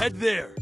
Head there.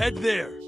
Head there.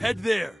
Head there.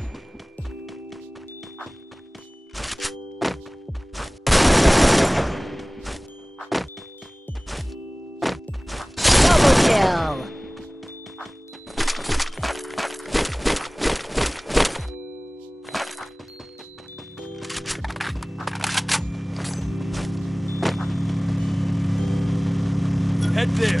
Head there.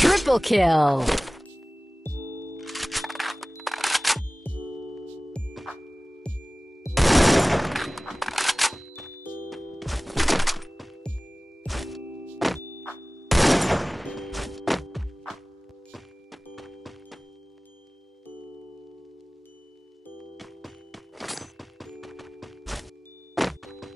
Triple kill!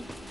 now.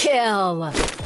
Kill!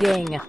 Dominating!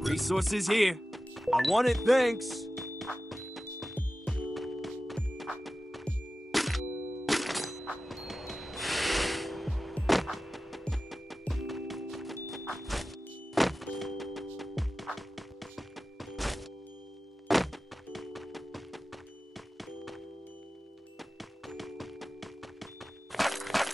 Resources here. I want it, thanks.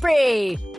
Killing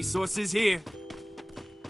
Resources here.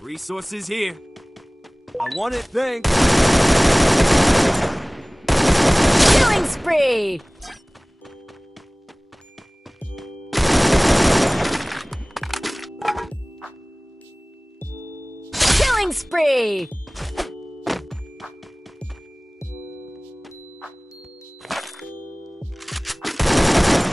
Resources here. I want it, thanks. Killing spree! Killing spree!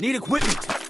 Need equipment.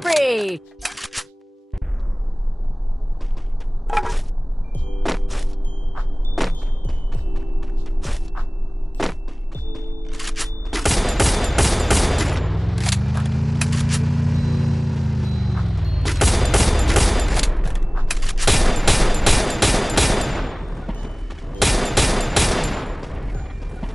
free.